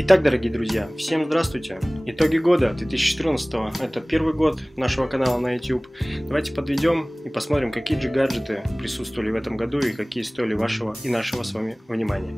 Итак, дорогие друзья, всем здравствуйте! Итоги года 2014 это первый год нашего канала на YouTube. Давайте подведем и посмотрим, какие же гаджеты присутствовали в этом году и какие стоили вашего и нашего с вами внимания.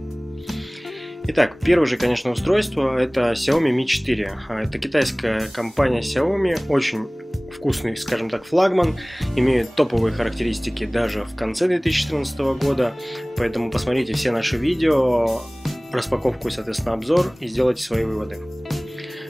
Итак, первое же, конечно, устройство это Xiaomi Mi 4. А, это китайская компания Xiaomi, очень вкусный, скажем так, флагман, имеет топовые характеристики даже в конце 2014 года, поэтому посмотрите все наши видео, распаковку и, соответственно, обзор и сделайте свои выводы.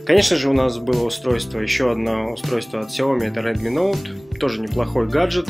Конечно же, у нас было устройство, еще одно устройство от Xiaomi, это Redmi Note, тоже неплохой гаджет,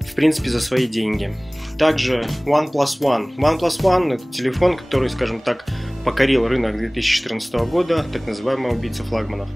в принципе, за свои деньги. Также OnePlus One. OnePlus One это телефон, который, скажем так, покорил рынок 2014 года, так называемый убийца флагманов.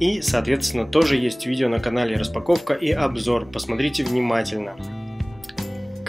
И, соответственно, тоже есть видео на канале распаковка и обзор, посмотрите внимательно.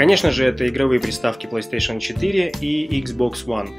Конечно же, это игровые приставки PlayStation 4 и Xbox One.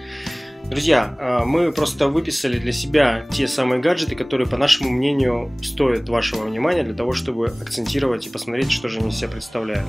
Друзья, а, мы просто выписали для себя те самые гаджеты, которые, по нашему мнению, стоят вашего внимания для того, чтобы акцентировать и посмотреть, что же они себя представляют.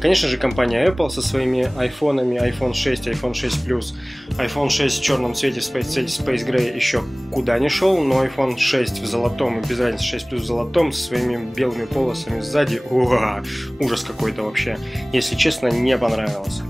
Конечно же, компания Apple со своими айфонами, iPhone 6, iPhone 6 Plus, iPhone 6 в черном цвете, Space, Space Gray еще куда не шел, но iPhone 6 в золотом и без разницы 6 Plus в золотом со своими белыми полосами сзади, уа, ужас какой-то вообще, если честно, не понравилось.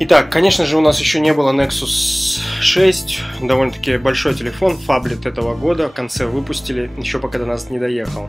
Итак, конечно же, у нас еще не было Nexus 6, довольно-таки большой телефон, фаблет этого года, в конце выпустили, еще пока до нас не доехал.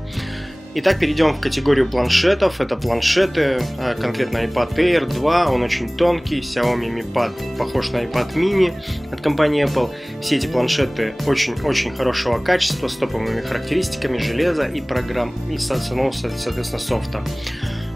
Итак, перейдем в категорию планшетов. Это планшеты, а, конкретно iPad Air 2, он очень тонкий, Xiaomi Mi Pad похож на iPad mini от компании Apple. Все эти планшеты очень-очень хорошего качества, с топовыми характеристиками железа и программ, и, соответственно, софта.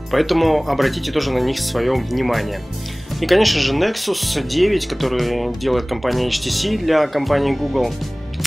Поэтому обратите тоже на них свое внимание. И, конечно же, Nexus 9, который делает компания HTC для компании Google.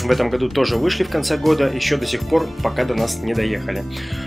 В этом году тоже вышли в конце года, еще до сих пор пока до нас не доехали.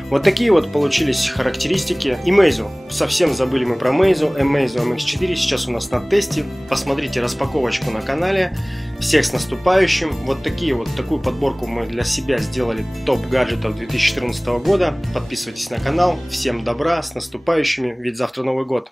Вот такие вот получились характеристики. И Meizu. Совсем забыли мы про Meizu. Meizu MX4 сейчас у нас на тесте. Посмотрите распаковочку на канале. Всех с наступающим. Вот такие вот, такую подборку мы для себя сделали топ гаджетов 2014 года. Подписывайтесь на канал. Всем добра, с наступающими, ведь завтра Новый год.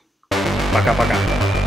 Пока-пока.